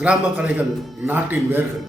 கிராம கலைகள் நாட்டின் வேர்கள்.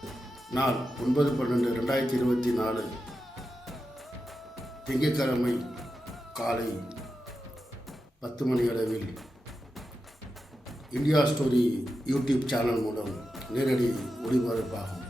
நாள் ஒன்பது பன்னெண்டு ரெண்டாயிரத்தி இருபத்தி நாலு. திங்கட்கிழமை காலை பத்து மணி அளவில் இந்தியா ஸ்டோரி யூடியூப் சேனல் மூலம் நேரடி ஒளிபரப்பாகும்.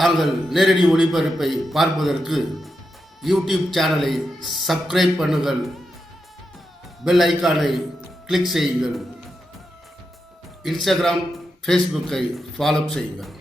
தாங்கள் நேரடி ஒளிபரப்பை பார்ப்பதற்கு யூடியூப் சேனலை சப்ஸ்கிரைப் பண்ணுங்கள். பெல் ஐக்கானை கிளிக் செய்யுங்கள். இன்ஸ்டாகிராம் ஃபேஸ்புக்கை ஃபாலோ செய்யுங்கள்.